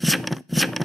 you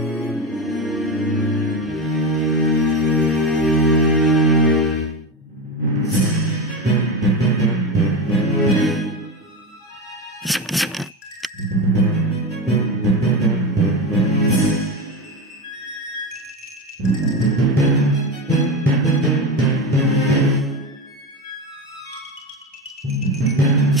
Thank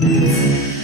you.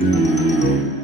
Música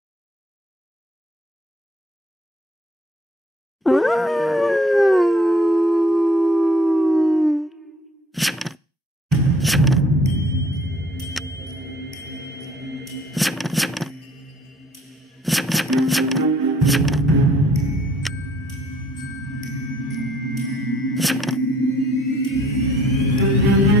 Mm-hmm.